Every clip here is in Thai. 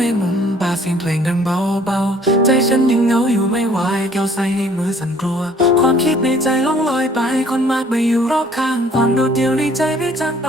ในมุมป่าเสียงเพลงดังเบาๆ ใจฉันยังเหงาอยู่ไม่ไหวแก้วใส่ในมือสั่นกลัว ความคิดในใจล่องลอยไป คนมากไปอยู่รอบข้าง ความโดดเดี่ยวในใจไม่จางไป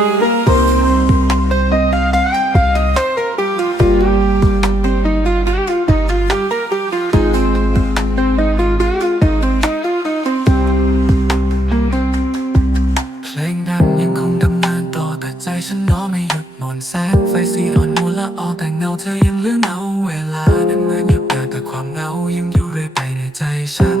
อ่อแต่เงาเธอยังเหลือเงาเวลานั้นเหมือนหยุดเดินแต่ความเงายังอยู่เรื่อยไปในใจฉัน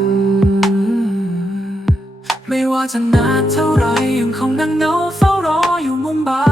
ไม่ว่าจะนานเท่าไรยังคงนั่งเงาเฝ้ารออยู่มุมบา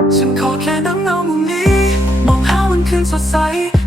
นฉันขอแค่นั่งเงามุมนี้มองหาวันคืนสดใส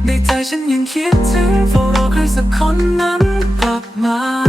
ในใจฉันยังคิดถึงเฝ้ารอใครสักคนนั้นกลับมา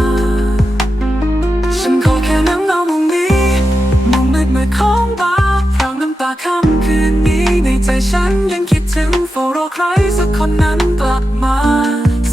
คนนั้นกลับมา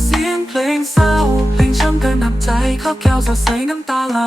เสียงเพลงเศร้า เพลงช้ำเกินนับใจเข้าแก้วสดใสน้ำตาไหล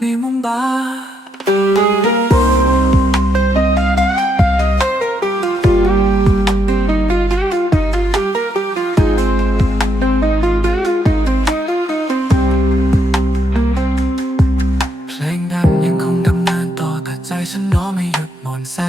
ในมุมบา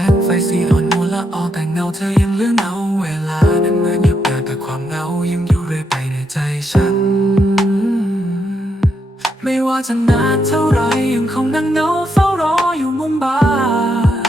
งไฟสีอ่อนมูลละออแต่เงาเธอยังเหลือเงาเวลานั้นเหมือนหยุดเดินแต่ความเหงายังอยู่เรื่อยไปในใจฉัน ไม่ว่าจะนานเท่าไรยังคงนั่งเหงาเฝ้ารออยู่มุมบาร์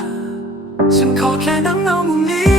ฉันขอแค่นั่งเหงามุมนี้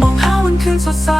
มองหาวันคืนสดใส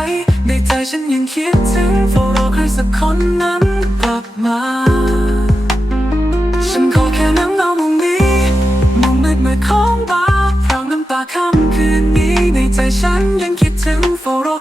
ในใจฉันยังคิดถึงเฝ้ารอใครสักคนนั้นกลับมา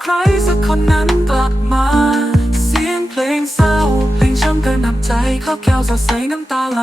ใครสักคนนั้นกลับมา เสียงเพลงเศร้า เพลงช้ำเกินนับใจเข้าแก้วสดใสน้ำตาไหล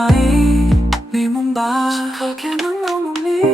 ในมุมบาร์ฉันขอแค่นั่งเงามุมนี้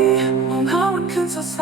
มองหาวันคืนสดใส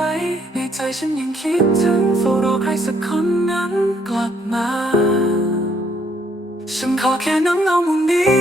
ในใจฉันยังคิดถึงเฝ้ารอใครสักคนนั้นกลับมา ฉันขอแค่นั่งเงามุมนี้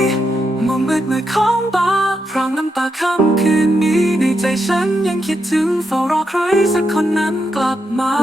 มุมมืดมืดของบาร์พรางน้ำตาค่ำคืนนี้ ในใจฉันยังคิดถึงเฝ้ารอใครสักคนนั้นกลับมา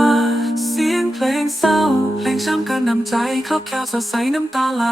สียงเพลงเศร้า เพลงช้ำเกินนำใจครอบแค่สดใสน้ำตาไหล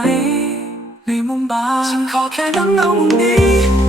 ในมุมบาร์ฉันขอแค่นั่งเงามุมนี้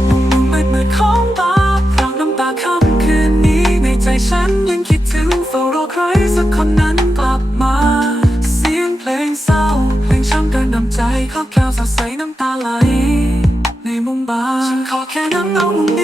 มุมมืดมืดของบาร์พรางน้ำตาค่ำคืนนี้ ในใจฉันยังคิดถึงเฝ้ารอใครสักคนนั้นกลับมา เสียงเพลงเศร้า เพลงช้ำเกินนำใจครอบแก้วสดใสน้ำตาไหล ในมุมบาร์ฉันขอแค่นั่งเงามุม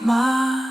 my